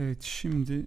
Evet şimdi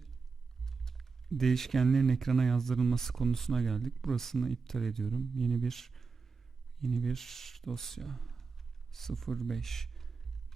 değişkenlerin ekrana yazdırılması konusuna geldik. Burasını iptal ediyorum. Yeni bir yeni bir dosya 05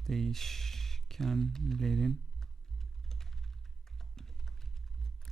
değişkenlerin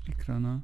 ekrana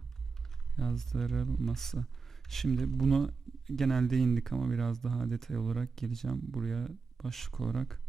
yazdırılması. Şimdi buna genelde indik ama biraz daha detay olarak geleceğim. Buraya başlık olarak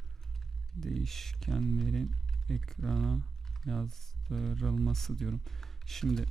değişkenlerin ekrana yazdırılması diyorum. Şimdi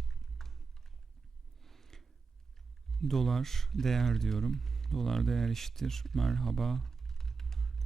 dolar değer diyorum. Dolar değer eşittir. Merhaba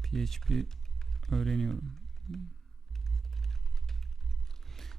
PHP öğreniyorum.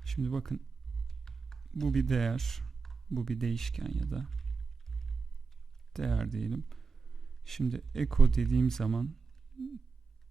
Şimdi bakın bu bir değer. Bu bir değişken ya da değer diyelim. Şimdi echo dediğim zaman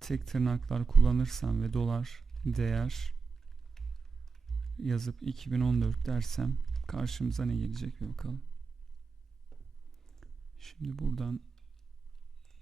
tek tırnaklar kullanırsam ve dolar değer yazıp 2014 dersem karşımıza ne gelecek bir bakalım. Şimdi buradan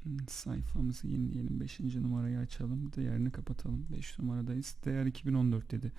hmm, sayfamızı yenileyelim. 5. numarayı açalım. Değerini kapatalım. 5 numaradayız. Değer 2014 dedi.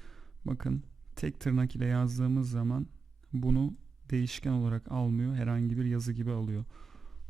Bakın tek tırnak ile yazdığımız zaman bunu değişken olarak almıyor. Herhangi bir yazı gibi alıyor.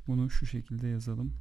Bunu şu şekilde yazalım.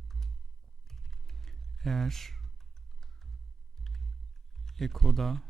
Eğer ekoda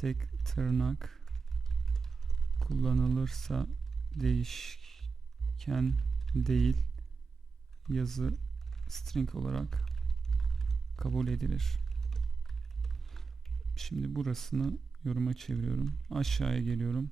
tek tırnak kullanılırsa değişken değil yazı string olarak kabul edilir. Şimdi burasını yoruma çeviriyorum. Aşağıya geliyorum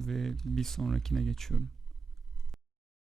ve bir sonrakine geçiyorum.